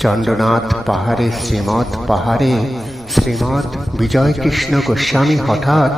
চন্দ্রনাথ পাহাড়ে, শ্রীমৎ পাহাড়ে, শ্রীমৎ বিজয়কৃষ্ণ গোস্বামী হঠাৎ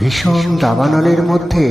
ভীষণ দাবানলের মধ্যে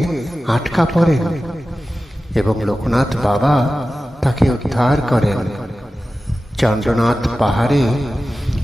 আটকা পড়েন এবং লোকনাথ বাবা তাকে উদ্ধার করেন। চন্দ্রনাথ পাহাড়ে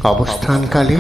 অবস্থানকালে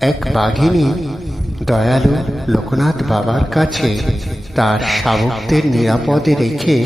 এক বাঘিনী দয়ালু লোকনাথ বাবার কাছে তার শাবকদের নিরাপদে রেখে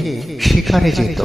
শিকারে যেত।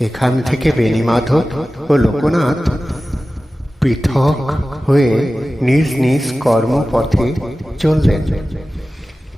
এখান থেকে বেণীমাধব ও লোকনাথ পৃথক হয়ে নিজ নিজ কর্মপথে চললেন।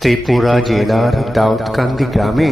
ত্রিপুরা জেলার দাউদকান্দি গ্রামে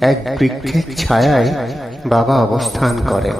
এক বৃক্ষের ছায়ায় বাবা অবস্থান করেন।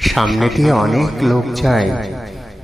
সামনে দিয়ে অনেক লোক যায়।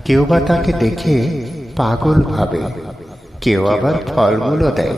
কেউ বা তাকে দেখে পাগল ভাবে, কেউ আবার ফলমূলও দেয়।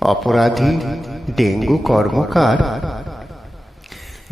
অপরাধী ডেঙ্গু কর্মকার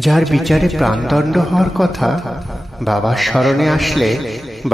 যার বিচারে প্রাণদণ্ড হওয়ার কথা বাবার স্মরণে আসলে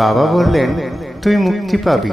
বাবা বললেন, তুই মুক্তি পাবি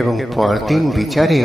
এবং পরদিন বিচারে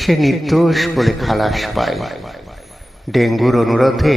সে নির্দোষ বলে খালাস পায়। ডেঙ্গুর অনুরোধে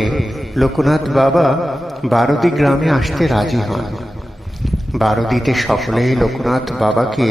লোকনাথ বাবা বারদি গ্রামে আসতে রাজি হন। বারদিতে সকলেই লোকনাথ বাবাকে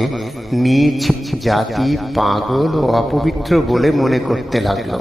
নিজ, জাতি, পাগল ও অপবিত্র বলে মনে করতে লাগল।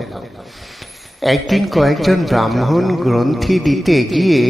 একদিন কয়েকজন ব্রাহ্মণ গ্রন্থি দিতে গিয়ে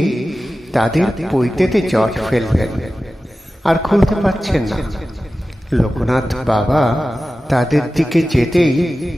তাদের পৈতেতে জট ফেলবেন। আর খুলতে পারছেন না। লোকনাথ বাবা তাদের দিকে যেতেই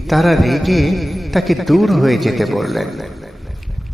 তারা রেগে তাকে দূর হয়ে যেতে বললেন।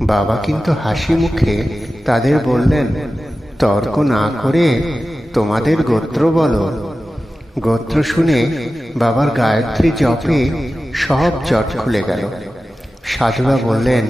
বাবা কিন্তু হাসি মুখে তাদের বললেন তর্ক না করে তোমাদের গোত্র বলো। গোত্র শুনে বাবার গায়ত্রী জপে সব জট খুলে গেল। সাধুরা বললেন,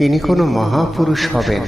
ইনি কোনো মহাপুরুষ হবেন।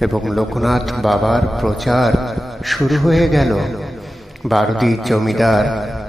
এবং লোকনাথ বাবার প্রচার শুরু হয়ে গেল। বারুদির জমিদার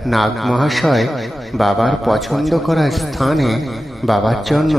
নাগ মহাশয় বাবার পছন্দ করা স্থানে বাবার জন্য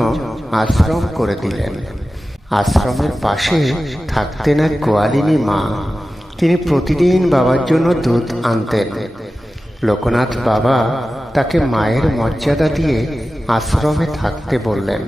আশ্রম করে দিলেন। আশ্রমের পাশে থাকতেন এক গোয়ালিনী মা। তিনি প্রতিদিন বাবার জন্য দুধ আনতেন। লোকনাথ বাবা তাকে মায়ের মর্যাদা দিয়ে আশ্রমে থাকতে বললেন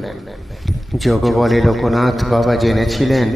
যোগ বলে লোকনাথ বাবা জেনেছিলেন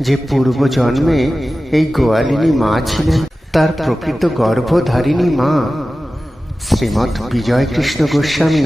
যে পূর্ব জন্মে এই গোয়ালিনী মা ছিলেন তার প্রকৃত গর্ভধারিণী মা। শ্রীমৎ বিজয় কৃষ্ণ গোস্বামী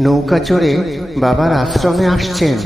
নৌকা চড়ে বাবার আশ্রমে আসছেন।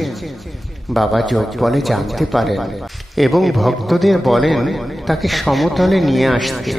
বাবা যোগ বলে জানতে পারেন এবং ভক্তদের বলেন, তাকে সমতলে নিয়ে আসতে।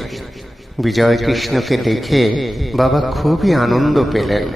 বিজয় কৃষ্ণকে দেখে বাবা খুবই আনন্দ পেলেন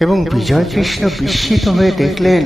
এবং বিজয় কৃষ্ণ বিস্মিত হয়ে দেখলেন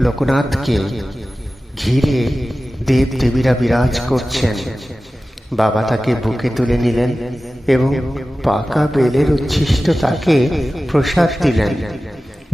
লোকনাথকে ঘিরে দেব দেবীরা বিরাজ করছেন। বাবা তাকে বুকে তুলে নিলেন এবং পাকা বেলের উচ্ছিষ্ট তাকে প্রসাদ দিলেন।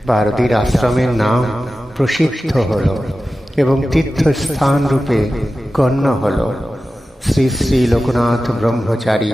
বারদির আশ্রমের নাম প্রসিদ্ধ হল এবং তীর্থস্থান রূপে গণ্য হল। শ্রী শ্রী লোকনাথ ব্রহ্মচারী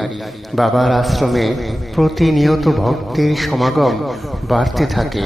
বাবার আশ্রমে প্রতিনিয়ত ভক্তের সমাগম বাড়তে থাকে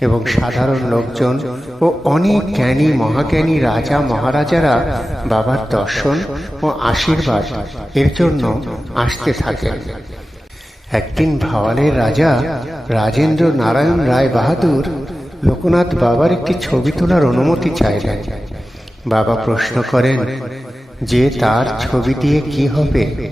এবং সাধারণ লোকজন ও অনেক জ্ঞানী মহাজ্ঞানী রাজা মহারাজারা বাবার দর্শন ও আশীর্বাদ এর জন্য আসতে থাকেন। একদিন ভাওয়ালের রাজা রাজেন্দ্র নারায়ণ রায় বাহাদুর লোকনাথ বাবার একটি ছবি তোলার অনুমতি চাইলেন। বাবা প্রশ্ন করেন যে তার ছবি দিয়ে কি হবে?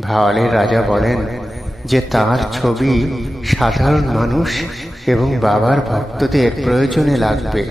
ভাওয়ালের রাজা বলেন যে তার ছবি সাধারণ মানুষ এবং বাবার ভক্তদের প্রয়োজনে লাগবে।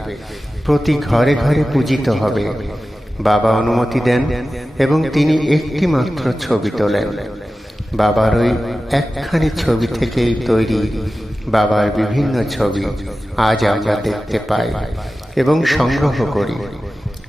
প্রতি ঘরে ঘরে পূজিত হবে। বাবা অনুমতি দেন এবং তিনি একটি মাত্র ছবি তোলেন। বাবার ওই একখানি ছবি থেকেই তৈরি বাবার বিভিন্ন ছবি আজ আমরা দেখতে পাই এবং সংগ্রহ করি।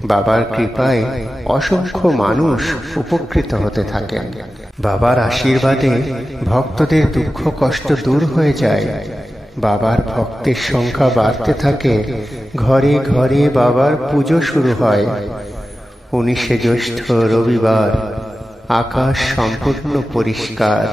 বাবার কৃপায় অসংখ্য মানুষ উপকৃত হতে থাকেন। বাবার আশীর্বাদে ভক্তদের দুঃখ কষ্ট দূর হয়ে যায়। বাবার ভক্তের সংখ্যা বাড়তে থাকে। ঘরে ঘরে বাবার পুজো শুরু হয়। উনিশে জ্যৈষ্ঠ রবিবার আকাশ সম্পূর্ণ পরিষ্কার।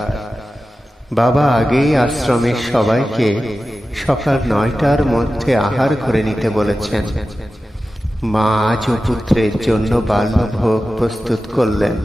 বাবা আগেই আশ্রমের সবাইকে সকাল নয়টার মধ্যে আহার করে নিতে বলেছেন। মা আজ পুত্রের জন্য বাল্যভোগ প্রস্তুত করলেন।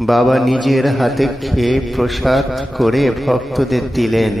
বাবা নিজের হাতে খেয়ে প্রসাদ করে ভক্তদের দিলেন।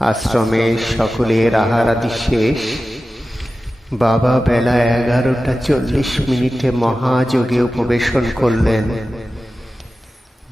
আশ্রমে সকলের আহার আদি শেষ। বাবা বেলা এগারোটা চল্লিশ মিনিটে মহাযোগে উপবেশন করলেন।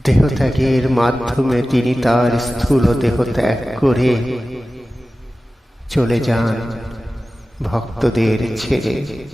দেহত্যাগের মাধ্যমে তিনি তার স্থূল দেহ ত্যাগ করে চলে যান। ভক্তদের ছেড়ে।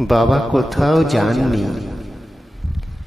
বাবা কোথাও যাননি।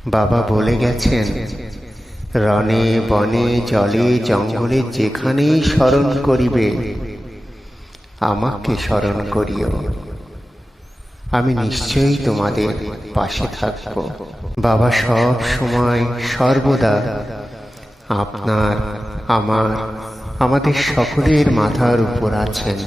বাবা বলে গেছেন রনে বনে জলে জঙ্গলে যেখানেই স্মরণ করিবে, আমাকে স্মরণ করিও। আমি নিশ্চয়ই তোমাদের পাশে থাকব। বাবা সব সময় সর্বদা আপনার, আমার, আমাদের সকলের মাথার উপর আছেন।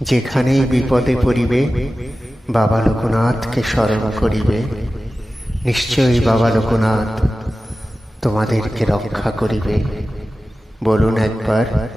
যেখানেই বিপদে পড়িবে, বাবা লোকনাথকে স্মরণ করিবে। নিশ্চয়ই বাবা লোকনাথ তোমাদেরকে রক্ষা করিবে। বলুন একবার,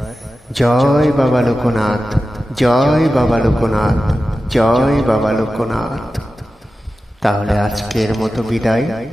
জয় বাবা লোকনাথ, জয় বাবা লোকনাথ, জয় বাবা লোকনাথ। তাহলে আজকের মতো বিদায়।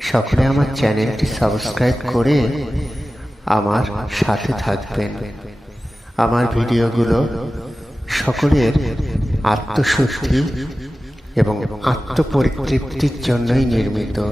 সকলে আমার চ্যানেলটি সাবস্ক্রাইব করে আমার সাথে থাকবেন। আমার ভিডিওগুলো সকলের আত্মশুদ্ধি এবং আত্মপরিতৃপ্তির জন্যই নির্মিত।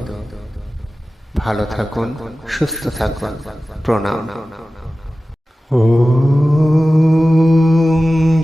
ভালো থাকুন, সুস্থ থাকুন। প্রণাম। ও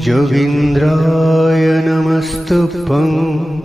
যোগীন্দ্রায় নমস্তুভ্যং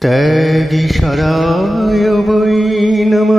তৈগীশ্বরায় বৈ নম।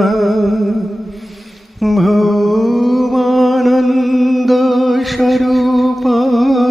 ভূমানন্দস্বরূপা।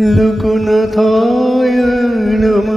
লুকুনাথায় নম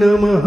নমঃ।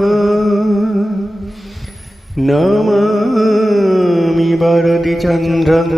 নমামি ভারতী চন্দ্রং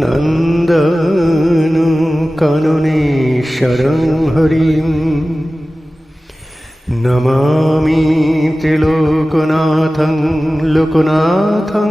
নন্দনু কাননেশ্বরং হরিম। নমামি ত্রিলোকনাথং লোকনাথং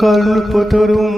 কল্পতরুম।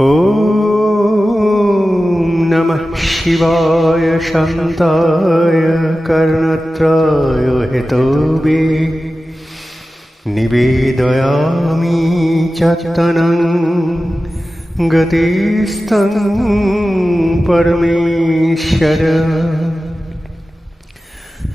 ও शिवाय शान्ताय कर्णत्राय हेतवे निवेदयामि चत्तनं गतिस्तं परमेश्वर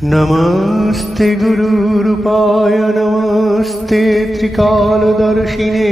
नमस्ते गुरुरूपाय नमस्ते त्रिकालदर्शिने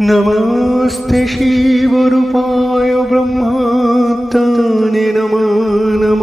नमस्ते शिवरूपाय আত্মানে নম নম।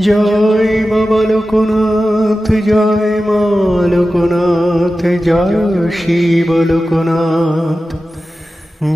জয় বাবা লোকনাথ, জয় মা লোকনাথ, জয় শিব লোকনাথ।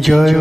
জয়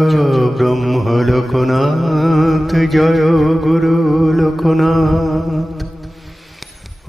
ব্রহ্ম লোকনাথ, জয় গুরু লোকনাথ।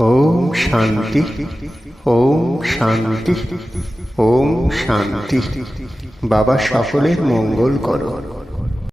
ওম শান্তি ওম শান্তি ওম শান্তি। বাবা সকলের মঙ্গল করো।